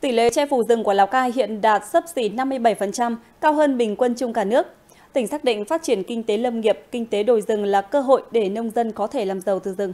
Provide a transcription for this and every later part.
Tỷ lệ che phủ rừng của Lào Cai hiện đạt sấp xỉ 57%, cao hơn bình quân chung cả nước. Tỉnh xác định phát triển kinh tế lâm nghiệp, kinh tế đồi rừng là cơ hội để nông dân có thể làm giàu từ rừng.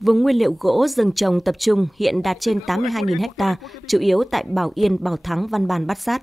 Vùng nguyên liệu gỗ rừng trồng tập trung hiện đạt trên 82.000 ha, chủ yếu tại Bảo Yên, Bảo Thắng, Văn Bàn, Bát Sát.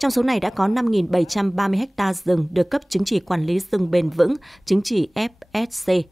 Trong số này đã có 5.730 ha rừng được cấp chứng chỉ quản lý rừng bền vững, chứng chỉ FSC.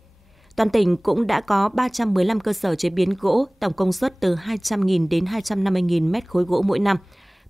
Toàn tỉnh cũng đã có 315 cơ sở chế biến gỗ, tổng công suất từ 200.000 đến 250.000 mét khối gỗ mỗi năm.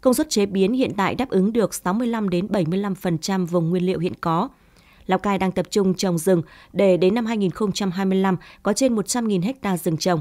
Công suất chế biến hiện tại đáp ứng được 65 đến 75% vùng nguyên liệu hiện có. Lào Cai đang tập trung trồng rừng để đến năm 2025 có trên 100.000 ha rừng trồng,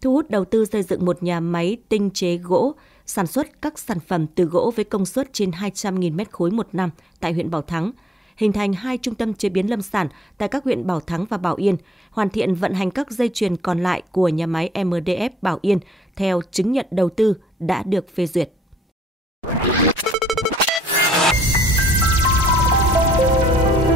thu hút đầu tư xây dựng một nhà máy tinh chế gỗ, sản xuất các sản phẩm từ gỗ với công suất trên 200.000 mét khối một năm tại huyện Bảo Thắng, hình thành hai trung tâm chế biến lâm sản tại các huyện Bảo Thắng và Bảo Yên, hoàn thiện vận hành các dây chuyền còn lại của nhà máy MDF Bảo Yên theo chứng nhận đầu tư đã được phê duyệt.